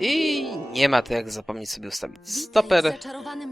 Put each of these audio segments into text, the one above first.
I nie ma to jak zapomnieć sobie ustawić w stoper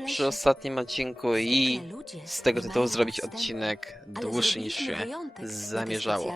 przy ostatnim odcinku i z tego tytułu zrobić odcinek dłuższy niż się zamierzało.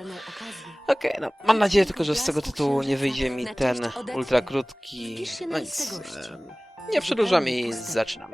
Okej, no mam nadzieję tylko, że z tego tytułu nie wyjdzie mi ten ultra krótki. No nic, em, nie przedłużam i zaczynam.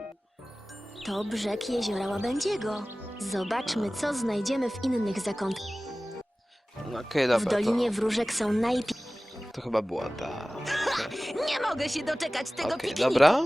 To brzeg jeziora Łabędziego. Zobaczmy, co znajdziemy w innych zakątkach. No W dobra, Dolinie to, Wróżek są najpi... to chyba była ta... Nie mogę się doczekać tego Okej, pikniku. dobra.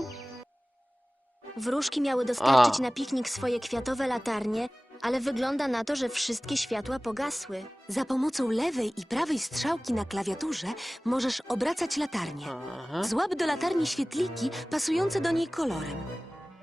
Wróżki miały dostarczyć A. na piknik swoje kwiatowe latarnie, ale wygląda na to, że wszystkie światła pogasły. Za pomocą lewej i prawej strzałki na klawiaturze możesz obracać latarnię. Aha. Złap do latarni świetliki pasujące do niej kolorem.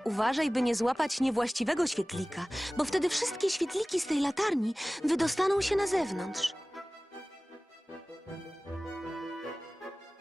Uważaj, by nie złapać niewłaściwego świetlika, bo wtedy wszystkie świetliki z tej latarni wydostaną się na zewnątrz.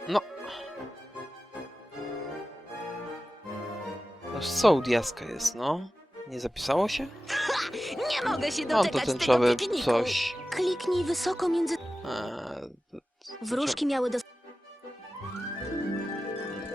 No. Co u diaska jest, no? Nie zapisało się? Nie mogę się Mam to doczekać tego tęczowe pikniku. coś. Kliknij wysoko między... Eee, Wróżki miały dostarczyć...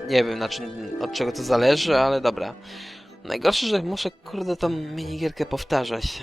nie wiem na czym, od czego to zależy, ale dobra. Najgorsze, że muszę kurde tą minigierkę powtarzać.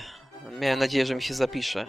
Miałem nadzieję, że mi się zapisze. Eee,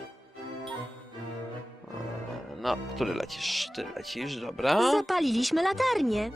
No, który lecisz? Ty lecisz, dobra. Zapaliliśmy latarnie.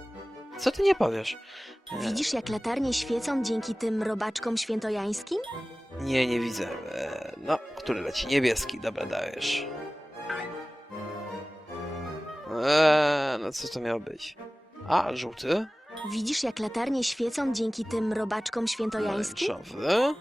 Co ty nie powiesz? Widzisz, jak latarnie świecą dzięki tym robaczkom świętojańskim? Nie, nie widzę. Eee, No, który leci? Niebieski, dobra, dajesz. Eee, no co to miało być? A, żółty. Widzisz, jak latarnie świecą dzięki tym robaczkom świętojańskim? Pomarańczowy.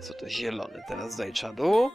Co to zielony teraz daj czadu.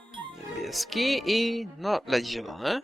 Niebieski i no leć zielony.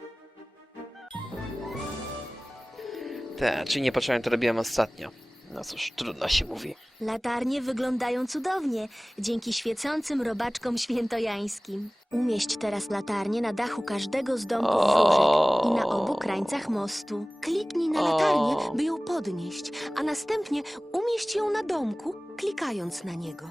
Te, czy nie patrzyłem, to robiłem ostatnio. No cóż, trudno się mówi. Latarnie wyglądają cudownie dzięki świecącym robaczkom świętojańskim. Umieść teraz latarnię na dachu każdego z domków wróżek i na obu krańcach mostu. Kliknij na latarnię, by ją podnieść, a następnie umieść ją na domku, klikając na niego.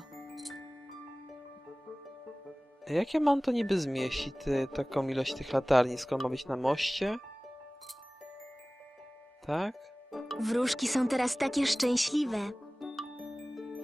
Jak ja mam to niby zmieścić, ty, taką ilość tych latarni, skoro ma być na moście? Tak? Wróżki są teraz takie szczęśliwe.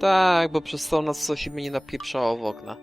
Tak, bo przez tą noc coś by nie napieprzało w okna.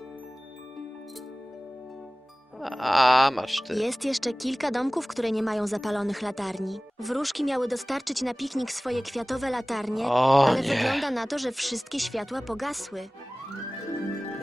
A, masz ty. Jest jeszcze kilka domków, które nie mają zapalonych latarni. Wróżki miały dostarczyć na piknik swoje kwiatowe latarnie, O ale nie, wygląda na to, że wszystkie światła pogasły.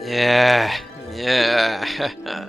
nie, nie.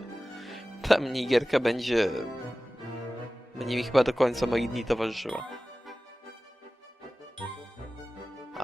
Ta minigierka będzie... Będzie mi chyba do końca moich dni towarzyszyła.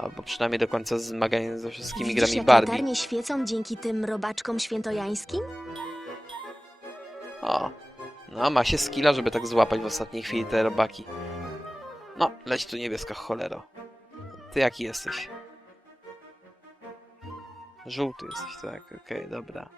Albo przynajmniej do końca zmagania ze wszystkimi Widzisz, grami jak Barbie. latarnie świecą dzięki tym robaczkom świętojańskim? O, no ma się skilla, żeby tak złapać w ostatniej chwili te robaki. No, leć tu niebieska cholero. Ty jaki jesteś? Żółty jesteś, tak, okej, dobra.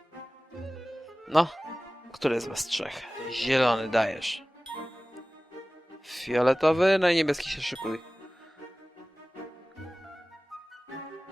No, który z was trzech? Zielony dajesz. Fioletowy, no i niebieski się szykuj.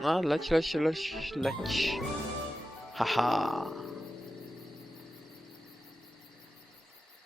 No, leć, leć, leć, leć. Haha.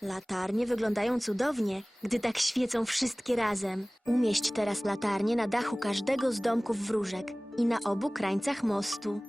Latarnie wyglądają cudownie, gdy tak świecą wszystkie razem. Umieść teraz latarnię na dachu każdego z domków wróżek i na obu krańcach mostu.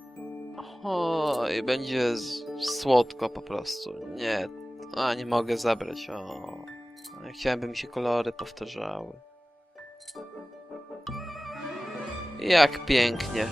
O, i będzie z- słodko po prostu. Nie, a nie mogę zabrać. O, chciałem, by mi się kolory powtarzały. Jak pięknie.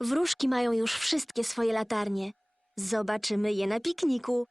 Wróżki mają już wszystkie swoje latarnie. Zobaczymy je na pikniku.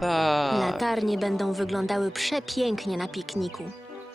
Tak. Latarnie będą wyglądały przepięknie na pikniku.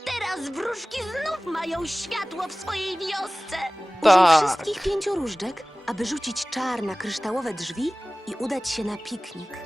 Teraz wróżki znów mają światło w swojej wiosce. Tak. Użyj wszystkich pięciu różdżek, aby rzucić czar na kryształowe drzwi i udać się na piknik.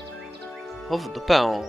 O, w dupę.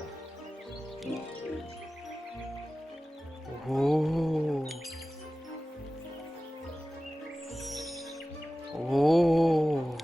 Uuu. Uuu.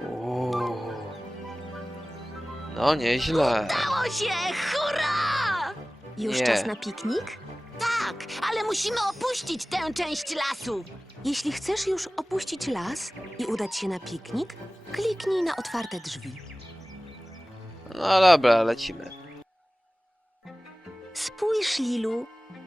Uuu. No, nieźle. Dało się! Hurra! Już Nie. czas na piknik? Tak, ale musimy opuścić tę część lasu. Jeśli chcesz już opuścić las i udać się na piknik, kliknij na otwarte drzwi. No dobra, lecimy. Spójrz, Lilu,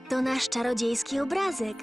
To nasz czarodziejski obrazek.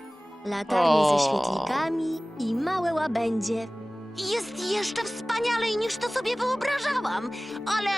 Latarnie ze świetlikami i małe łabędzie. Jest jeszcze wspanialej niż to sobie wyobrażałam. Ale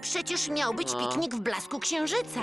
przecież miał być piknik w blasku księżyca.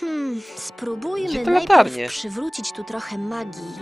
Hmm, Gdzie spróbujmy te najpierw latarnie? przywrócić tu trochę magii.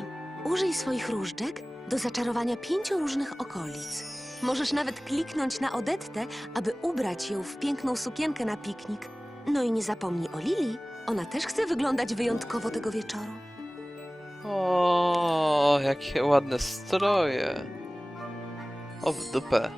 Użyj swoich różdżek do zaczarowania pięciu różnych okolic. Możesz nawet kliknąć na Odettę, aby ubrać ją w piękną sukienkę na piknik. No i nie zapomnij o Lili. Ona też chce wyglądać wyjątkowo tego wieczoru. O, jakie ładne stroje. O, w dupę.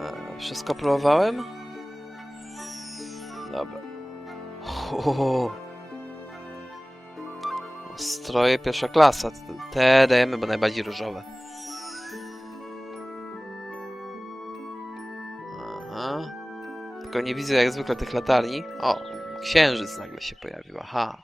E, wszystko próbowałem? Dobra. Ho, Stroje pierwsza klasa. Te dajemy, bo najbardziej różowe. Aha. Tylko nie widzę jak zwykle tych latarni. O, księżyc nagle się pojawił. Aha.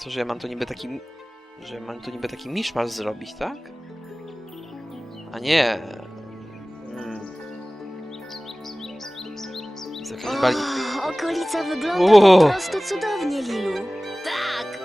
Co, że ja mam tu niby taki... Że ja mam tu niby taki miszmasz zrobić, tak? A nie. Hmm. Jest jakaś bardziej... Okolica wygląda po prostu cudownie, Lilu.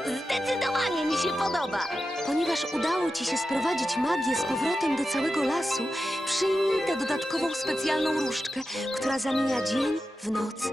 Zdecydowanie mi się podoba. Ponieważ udało ci się sprowadzić magię z powrotem do całego lasu, przyjmij tę dodatkową specjalną różdżkę, która zamienia dzień w noc.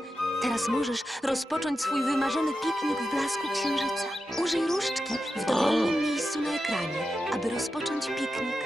Teraz możesz rozpocząć swój wymarzony piknik w blasku księżyca. Użyj różdżki w dowolnym miejscu na ekranie, aby rozpocząć piknik.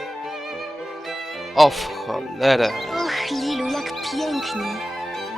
O, w cholerę. Och, Lilu, jak pięknie.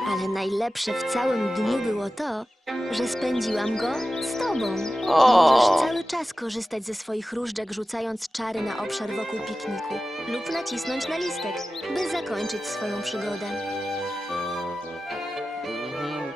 Ale najlepsze w całym dniu było to, że spędziłam go z tobą. O. Możesz cały czas korzystać ze swoich różdżek, rzucając czary na obszar wokół pikniku lub nacisnąć na listek, by zakończyć swoją przygodę.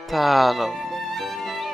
Ta, no.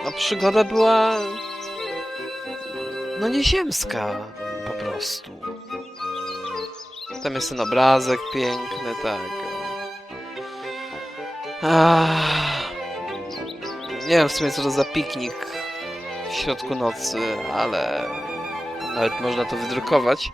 No, przygoda była. No, nieziemska. Po prostu. Tam jest ten obrazek piękny, tak. Nie wiem w sumie co to za piknik w środku nocy, ale nawet można to wydrukować.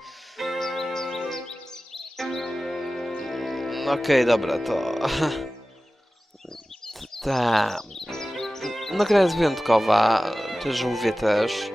No Okej, dobra, to... Ta. No gra jest wyjątkowa, te żółwie też.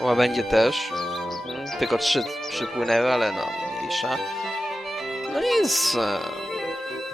Łabędzie też. Tylko trzy przypłynęły, ale no, mniejsza. No nic. e,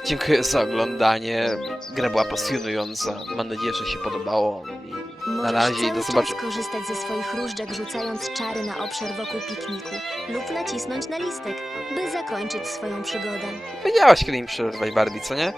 Dziękuję za oglądanie. Gra była pasjonująca. Mam nadzieję, że się podobało. I na Możesz razie i cały do zobaczenia. czas korzystać ze swoich różdżek, rzucając czary na obszar wokół pikniku lub nacisnąć na listek, by zakończyć swoją przygodę. Wiedziałaś, kiedy im przerwać Barbie, co nie?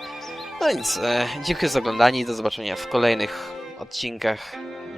No nic, e, dziękuję za oglądanie i do zobaczenia w kolejnych odcinkach.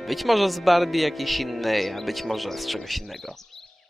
Być może z Barbie jakiejś innej, a być może z czegoś innego.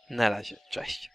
Na razie, cześć.